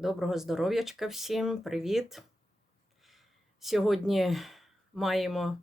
Доброго здоров'ячка всім, привіт! Сьогодні маємо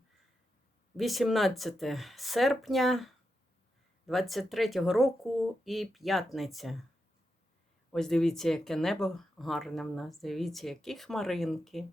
18 серпня 23-го року і п'ятниця. Ось дивіться, яке небо гарне в нас. Дивіться, які хмаринки,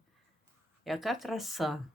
яка краса.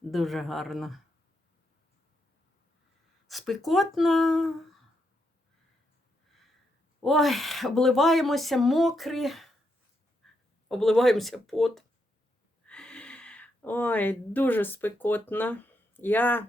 Дуже гарно. Спекотно. Ой, обливаємося мокрі, обливаємося пот. Ой, дуже спекотно. Я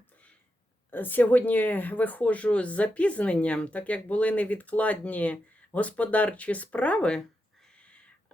сьогодні виходжу з запізненням, так як були невідкладні господарчі справи.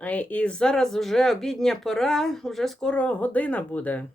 Е, І зараз вже обідня пора, вже скоро година буде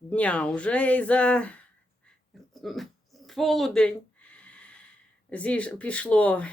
дня, вже і за полудень пішло,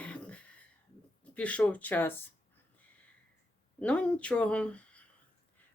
пішов час. Ну, нічого.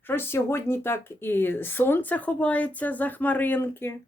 Щось сьогодні так і сонце ховається за хмаринки.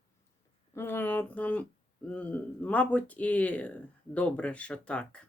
М, Мабуть, і добре, що так.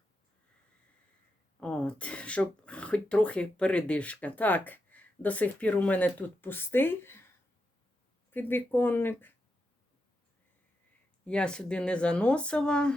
От, щоб хоч трохи передишка. Так, до сих пір у мене тут пустий підвіконник. Я сюди не заносила.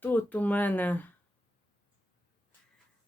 Тут у мене,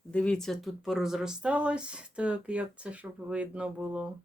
дивіться, тут порозросталось, так як це, щоб видно було.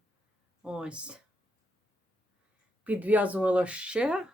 Ось. Підв'язувала ще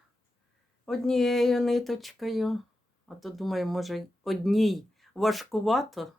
однією ниточкою. А то, думаю, може, одній важкувато.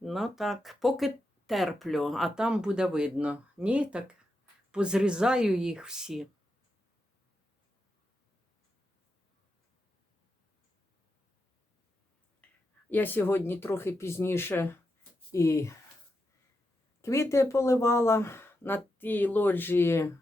Ну так, поки терплю, а там буде видно. Ні, так позрізаю їх всі. Я сьогодні трохи пізніше і квіти поливала на тій лоджії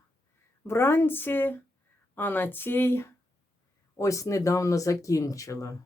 вранці, а на цій ось недавно закінчила.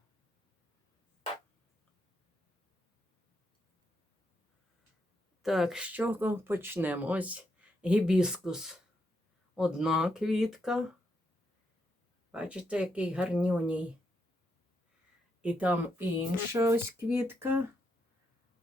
Так, з чого почнемо? Ось гібіскус. Одна квітка. Бачите, який гарнюній. І там інша ось квітка.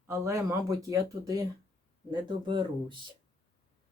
Але, мабуть, я туди не доберусь,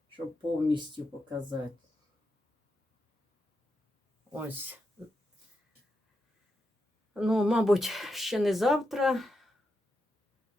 щоб повністю показати. Ось. Ну, мабуть, ще не завтра,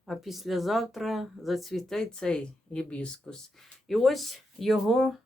а післязавтра зацвіте цей гібіскус. І ось його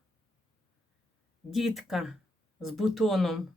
дітка з бутоном.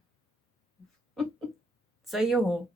Це його.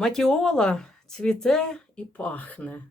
Матіола цвіте і пахне.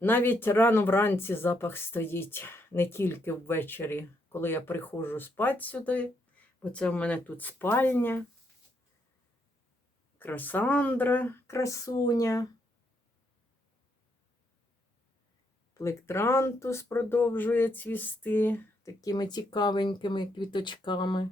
Навіть рано вранці запах стоїть, не тільки ввечері, коли я приходжу спати сюди, бо це в мене тут спальня. Красандра, красуня. Плектрантус продовжує цвісти такими цікавенькими квіточками.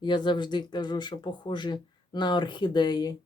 Я завжди кажу, що похожі на орхідеї.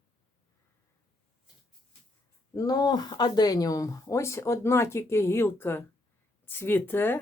Ну, аденіум. Ось одна тільки гілка цвіте.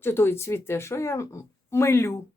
Чи той цвіте, що я милю?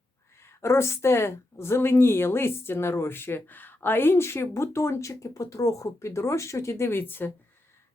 Росте, зеленіє, листя нарощує, а інші бутончики потроху підрощують. І дивіться,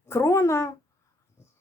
крона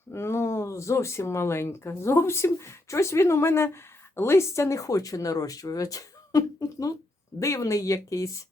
ну, зовсім маленька. Зовсім щось він у мене листя не хоче нарощувати. Ну, дивний якийсь.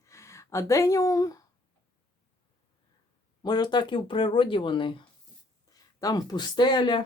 Аденіум. Може, так і в природі вони. Там пустеля,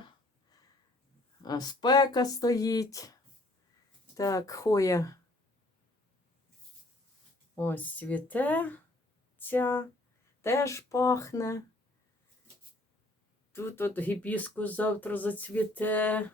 спека стоїть. Так, хоя. Ось цвіте ця, теж пахне. Тут от гібіскус завтра зацвіте.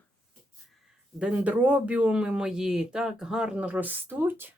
Дендробіуми мої так гарно ростуть.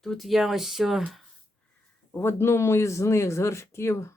Тут я ось в одному із них з горшків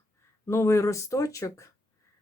новий росточок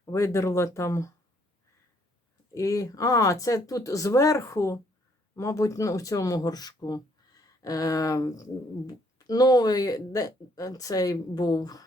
видерла там. І, а, це тут зверху, мабуть, ну, в цьому горшку. Е, новий де, цей був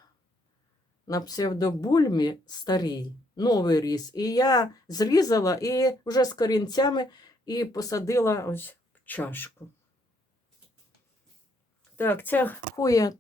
на псевдобульмі старий, новий ріс. І я зрізала і вже з корінцями і посадила ось в чашку. Так, ця хвоя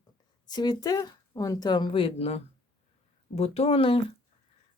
цвіте, вон там видно бутони.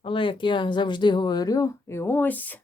Але, як я завжди говорю, і ось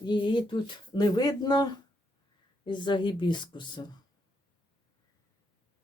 її тут не видно із-за гібіскуса.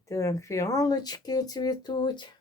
Так, фіалочки цвітуть.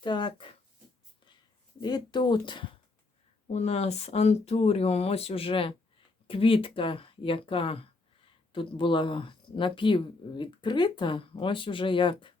Так. І тут у нас антуріум, ось уже квітка, яка тут була напіввідкрита, ось уже як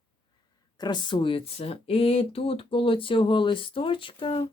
красується. І тут коло цього листочка,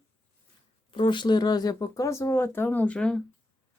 прошлий раз я показувала, там уже,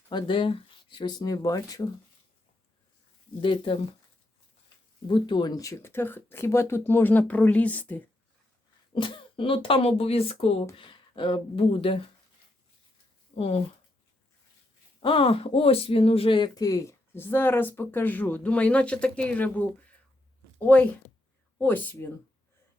а де щось не бачу, де там бутончик. Та хіба тут можна пролізти? Ну, там обов'язково е, буде. О. А, ось він уже який. Зараз покажу. Думаю, наче такий же був. Ой, ось він.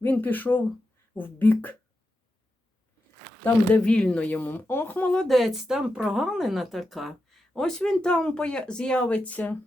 Він пішов в бік. Там, де вільно йому. Ох, молодець, там прогалина така. Ось він там з'явиться.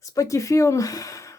З патіфілом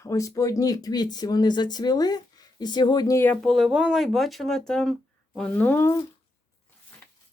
ось по одній квітці вони зацвіли. І сьогодні я поливала і бачила там воно.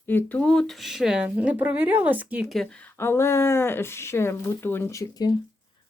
І тут ще не провіряла скільки, але ще бутончики.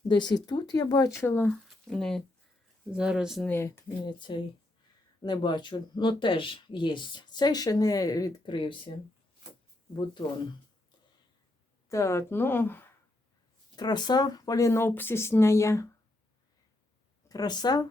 Десь і тут я бачила. Не, зараз не, не цей не бачу. Ну теж є. Цей ще не відкрився. Бутон. Так, ну, краса полінопсисня. Краса.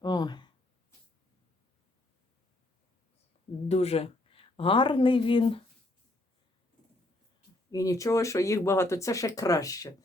О. Дуже гарний він. І нічого, що їх багато, це ще краще.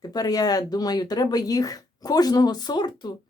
Тепер я думаю, треба їх кожного сорту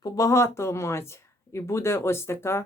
побагато мати. І буде ось така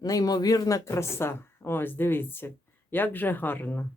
неймовірна краса. Ось, дивіться, як же гарно.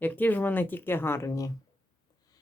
Які ж вони тільки гарні.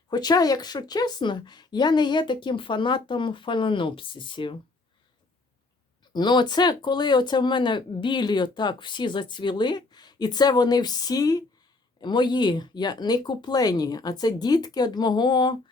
Хоча, якщо чесно, я не є таким фанатом фаленопсисів. Ну, оце, коли оце в мене білі отак всі зацвіли, і це вони всі мої, я, не куплені, а це дітки від мого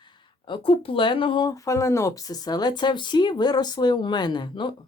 купленого фаленопсиса. Але це всі виросли у мене. Ну,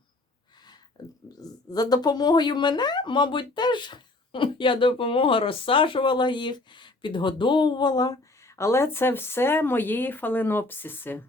за допомогою мене, мабуть, теж я допомога розсаджувала їх, підгодовувала. Але це все мої фаленопсиси.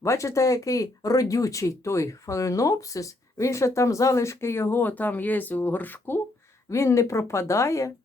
Бачите, який родючий той фаленопсис. Він ще там залишки його там є у горшку, він не пропадає.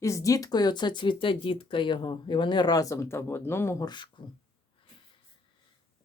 І з діткою це цвіте дітка його. І вони разом там в одному горшку.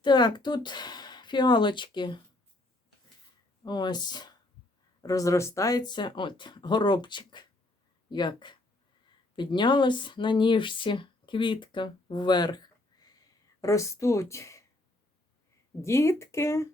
Так, тут фіалочки. Ось розростається. От горобчик. Як піднялась на ніжці квітка вверх. Ростуть дітки,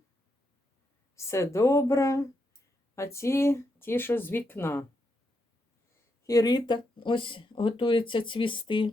все добре, а ці ті, що з вікна. Хіріта ось готується цвісти.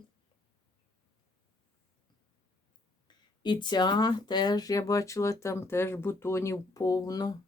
І ця теж, я бачила, там теж бутонів повно,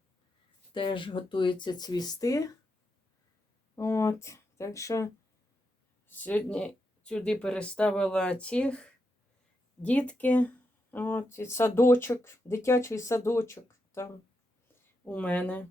теж готується цвісти. От, так що сьогодні сюди переставила цих дітки. От, і садочок, дитячий садочок там у мене.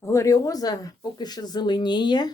Глоріоза поки що зеленіє.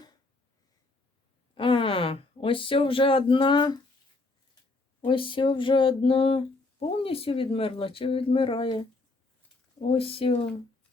А, ось вже одна. Ось вже одна. Повністю відмерла чи відмирає? Ось,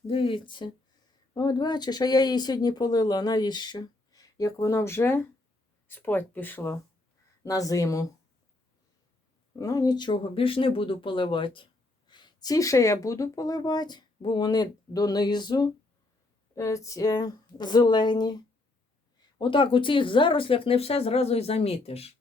дивіться. От бачиш, а я її сьогодні полила. Навіщо? Як вона вже спать пішла на зиму. Ну, нічого, більш не буду поливати. Ці ще я буду поливати, бо вони донизу е, ці, е, зелені. Отак у цих зарослях не все зразу і замітиш,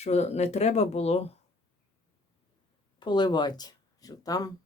що не треба було поливати, що там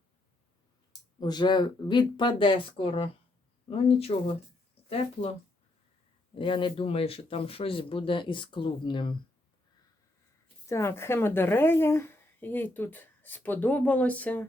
вже відпаде скоро. Ну нічого, тепло. Я не думаю, що там щось буде із клубним. Так, хемодерея. Їй тут сподобалося.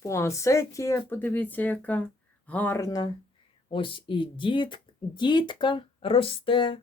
Пуасетія, подивіться, яка гарна. Ось і діт, дітка росте.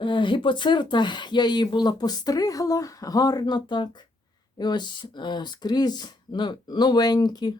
Е, Гіпоцирта я її була постригла гарно так. І ось е, скрізь новенькі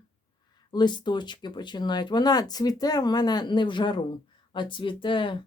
листочки починають. Вона цвіте в мене не в жару, а цвіте,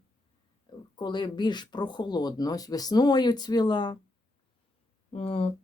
коли більш прохолодно. Ось весною цвіла. От.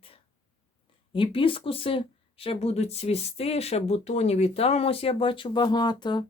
Гібіскуси ще будуть цвісти, ще бутонів і там ось я бачу багато.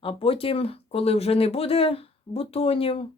А потім, коли вже не буде бутонів,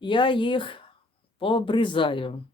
я їх пообрізаю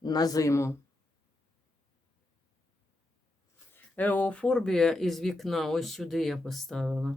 на зиму. Еофорбія із вікна ось сюди я поставила.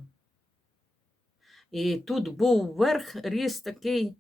І тут був вверх ріс такий,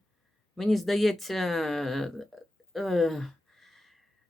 мені здається, е,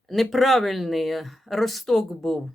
неправильний росток був.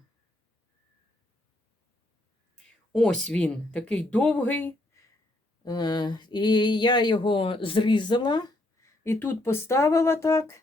Ось він, такий довгий. Е, І я його зрізала і тут поставила так.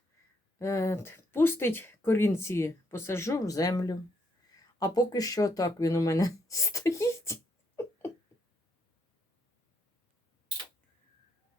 Е, Пустить корінці, посаджу в землю. А поки що так він у мене стоїть.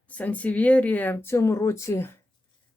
Сансівєрія в цьому році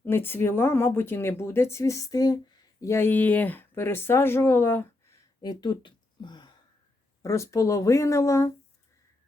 не цвіла, мабуть, і не буде цвісти. Я її пересаджувала і тут розполовинила.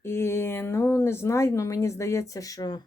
І ну, не знаю, ну мені здається, що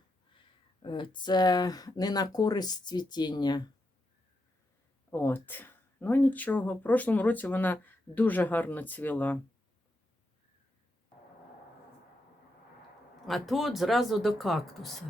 е, це не на користь цвітіння. От. Ну нічого, в прошлому році вона дуже гарно цвіла. А тут зразу до кактуса.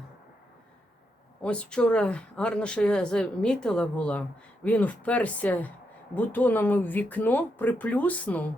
Ось вчора гарно, що я замітила була, він вперся бутонами в вікно, приплюснув.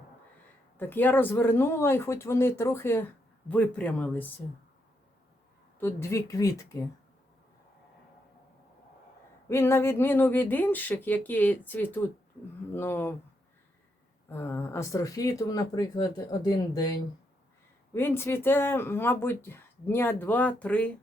Так я розвернула, і хоч вони трохи випрямилися. Тут дві квітки. Він, на відміну від інших, які цвітуть, ну, е, астрофітум, наприклад, один день. Він цвіте, мабуть, дня два-три.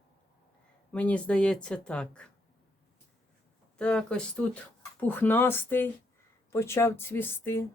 Мені здається, так. Так, ось тут пухнастий почав цвісти.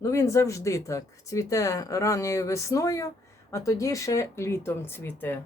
Ну, він завжди так. Цвіте ранньою весною, а тоді ще літом цвіте.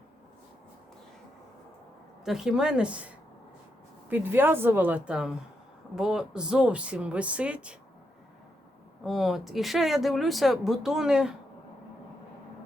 Та Хіменес підв'язувала там, бо зовсім висить. От. І ще я дивлюся, бутони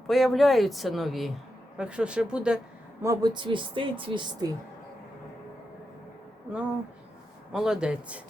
появляються нові. Так що ще буде, мабуть, цвісти і цвісти. Ну, молодець.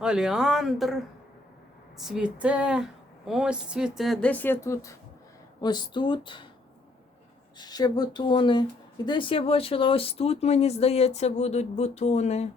Оліандр цвіте, ось цвіте. Десь я тут, ось тут ще бутони. І десь я бачила, ось тут, мені здається, будуть бутони.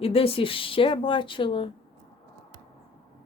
І десь іще бачила.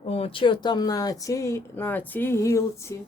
О, чи там на цій, на цій гілці.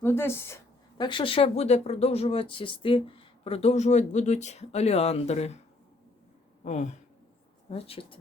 Ну, десь. Так що ще буде продовжувати цвісти, продовжувати будуть оліандри. О, бачите?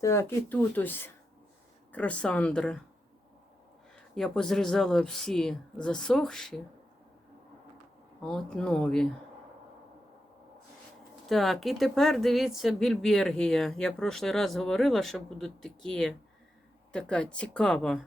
Так, і тут ось красандра. Я позрізала всі засохші, от нові. Так, і тепер дивіться більбергія. Я прошлий раз говорила, що будуть такі, така цікава.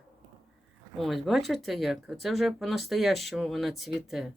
Ось, бачите як? Оце вже по-настоящому вона цвіте.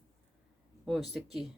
Ось такі.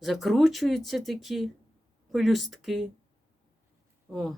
Закручуються такі пелюстки. О.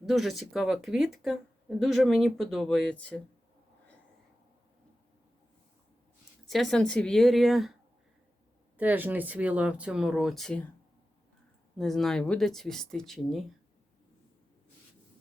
Дуже цікава квітка. Дуже мені подобається. Ця сансів'єрія теж не цвіла в цьому році. Не знаю, буде цвісти чи ні.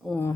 О.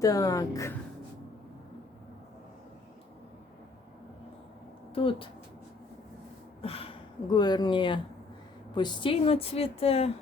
Так. Тут гуернія постійно цвіте.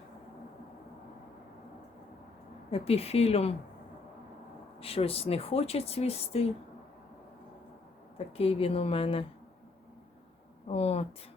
Епіфілюм щось не хоче цвісти. Такий він у мене. От.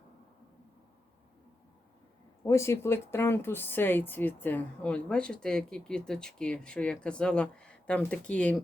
Ось і плектрантус цей цвіте. Ось, бачите, які квіточки, що я казала, там такі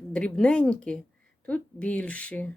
дрібненькі, тут більші.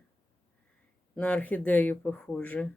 На орхідею похоже.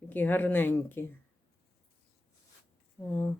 Такі гарненькі. О.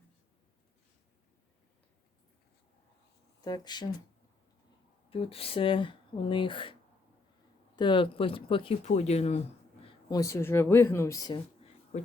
Так що тут все у них Так, по, по кіподіну. Ось уже вигнувся. Хоч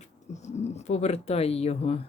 повертай його.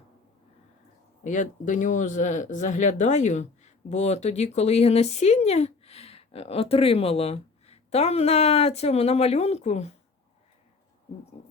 Я до нього за- заглядаю, бо тоді, коли я насіння е, отримала, там на цьому на малюнку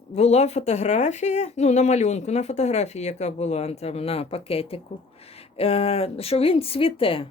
була фотографія, ну, на малюнку, на фотографії, яка була там на пакетику, е, що він цвіте.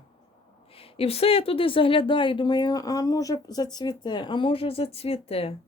І все я туди заглядаю, думаю, а може зацвіте, а може зацвіте.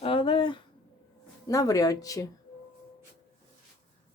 Але навряд чи.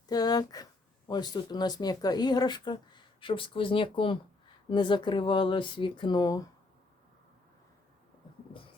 Так, ось тут у нас м'яка іграшка, щоб сквозняком не закривалось вікно.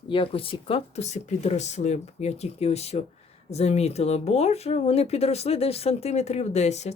Як оці кактуси підросли, я тільки ось замітила. Боже, вони підросли десь сантиметрів 10.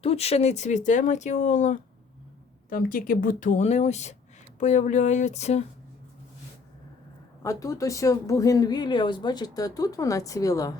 Тут ще не цвіте матіола. Там тільки бутони ось появляються. А тут ось бугенвілія, ось бачите, тут вона цвіла,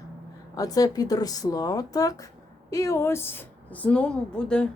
а це підросла отак. І ось знову буде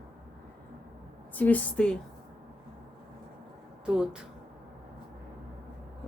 цвісти тут.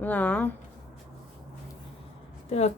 А. Так,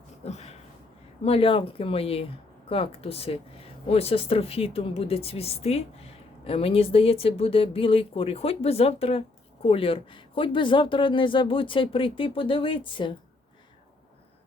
малявки мої, кактуси. Ось астрофітум буде цвісти. Е, Мені здається, буде білий корій. Хоч би завтра колір, хоч би завтра не забудься й прийти подивитися.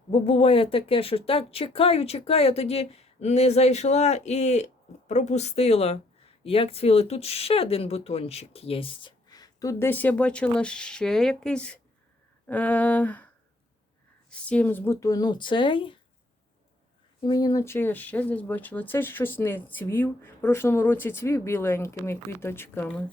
Бо буває таке, що так чекаю, чекаю, тоді не зайшла і пропустила. Як цвіли. Тут ще один бутончик є. Тут десь я бачила ще якийсь е, з цим з бутону. Ну, цей. І мені наче я ще десь бачила. Це щось не цвів. В прошлому році цвів біленькими квіточками.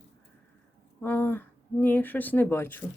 А, ні, щось не бачу.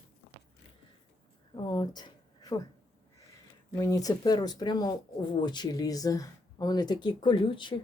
От. Фу. Мені це перус прямо в очі лізе. А вони такі колючі.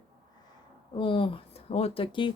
От, от такі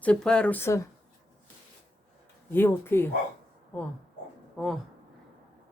це перуса гілки. О, о,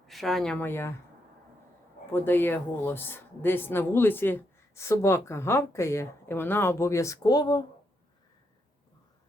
Шаня моя подає голос. Десь на вулиці собака гавкає, і вона обов'язково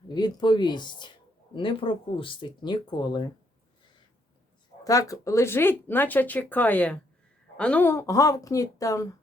відповість. Не пропустить ніколи. Так лежить, наче чекає. Ану, гавкніть там,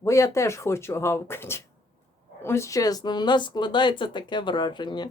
бо я теж хочу гавкати. Ось чесно, у нас складається таке враження.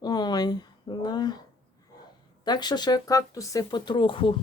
Ой, да. Так що ще кактуси потроху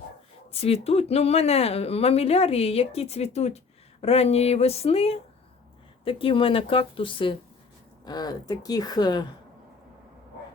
цвітуть. Ну, в мене мамілярії, які цвітуть ранньої весни. Такі в мене кактуси, е, таких е,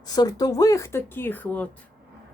сортових таких от.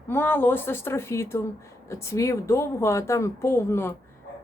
Мало ось астрофітум. Цвів довго, а там повно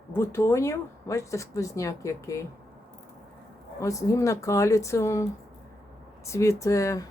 бутонів. Бачите, сквозняк який. Ось гімнокаліціум цвіте.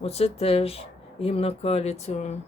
Оце теж гімнокаліціум.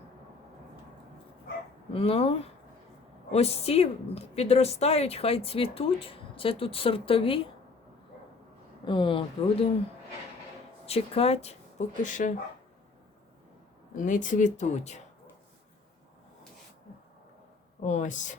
Ну, ось ці підростають, хай цвітуть. Це тут сортові. От, будемо чекати, поки ще не цвітуть. Ось.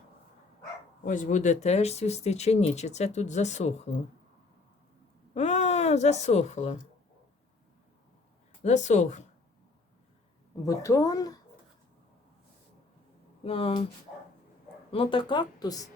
Ось буде теж цвісти чи ні, чи це тут засохло. А, засохло. Засох. Бутон. Ну та кактус,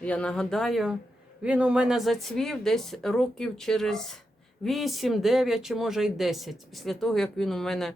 я нагадаю, він у мене зацвів десь років через 8, 9 чи може й 10, після того, як він у мене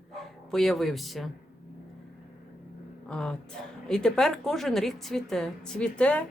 появився. От. І тепер кожен рік цвіте. Цвіте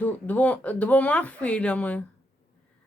дво- двома хвилями.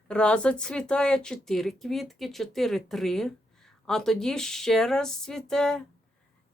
Раз зацвітає чотири квітки, чотири-три, а тоді ще раз цвіте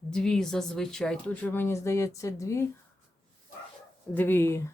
дві зазвичай. Тут же, мені здається, дві. Дві.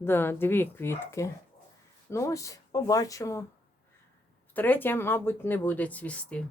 Да, дві квітки. Ну ось, побачимо. Втретє, мабуть, не буде цвісти.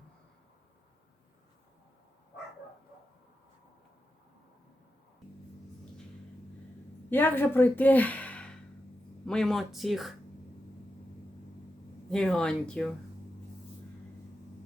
Як же пройти мимо цих гігантів?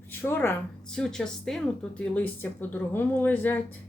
Вчора цю частину, тут і листя по-другому лежать.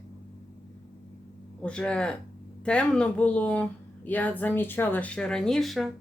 Уже темно було. Я замічала ще раніше,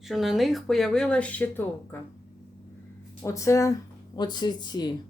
що на них появилася щитовка. Оце оці ці.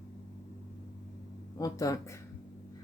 Отак.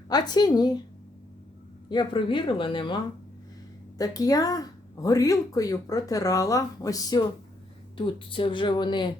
А ці ні. Я провірила, нема. Так я горілкою протирала. Ось тут це вже вони,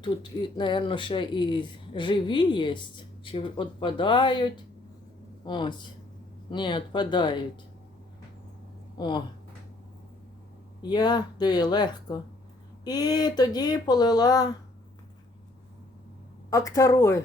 тут, мабуть, ще і живі є, чи відпадають. Ось. Ні, відпадають. О. Я диви, легко. І тоді полила актарой.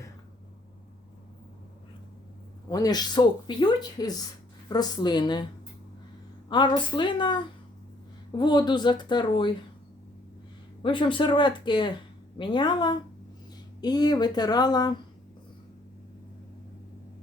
Вони ж сок п'ють із рослини, а рослина воду з актарой. В общем, серветки міняла і витирала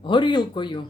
горілкою.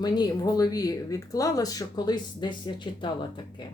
Мені в голові відклалось, що колись десь я читала таке.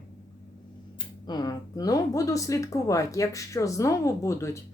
Ну, буду слідкувати. Якщо знову будуть,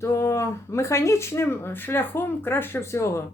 то механічним шляхом краще всього.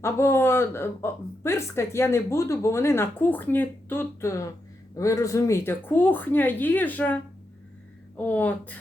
Або пирскати я не буду, бо вони на кухні. Тут, е, ви розумієте, кухня, їжа от,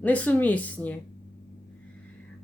несумісні.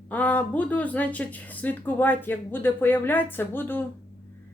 А буду, значить, слідкувати, як буде появлятися, буду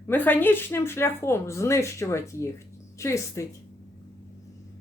механічним шляхом знищувати їх, чистити.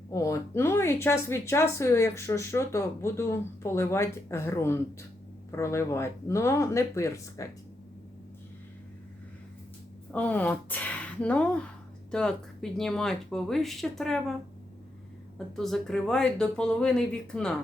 От. Ну і час від часу, якщо що, то буду поливати ґрунт, проливати, но не пирскать. От. Ну, так, піднімати повище треба. А то закривають до половини вікна.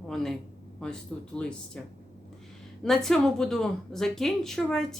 Вони ось тут листя. На цьому буду закінчувати.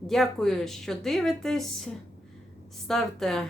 Дякую, що дивитесь. Ставте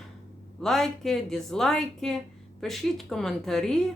лайки, дізлайки, пишіть коментарі.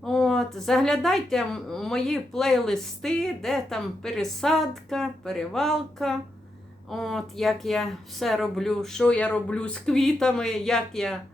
От, Заглядайте в мої плейлисти, де там пересадка, перевалка. От, Як я все роблю, що я роблю з квітами, як я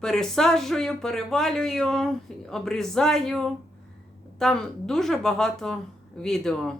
пересаджую, перевалюю, обрізаю. Там дуже багато відео.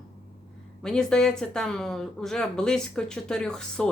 Мені здається, там вже близько 400.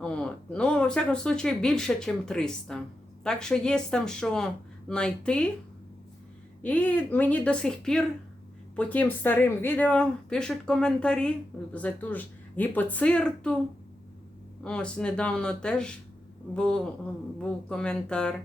От. Ну, во всякому случаю, більше, ніж 300. Так що є там що знайти. І мені до сих пір по тим старим відео пишуть коментарі за ту ж гіпоцирту. Ось недавно теж був, був коментар.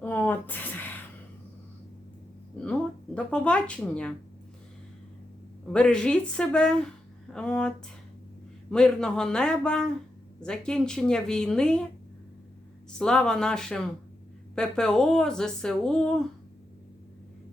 От. Ну, до побачення. Бережіть себе, от, мирного неба, закінчення війни. Слава нашим ППО, ЗСУ.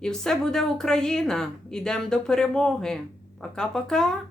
І все буде Україна. Йдемо до перемоги. Пока-пока.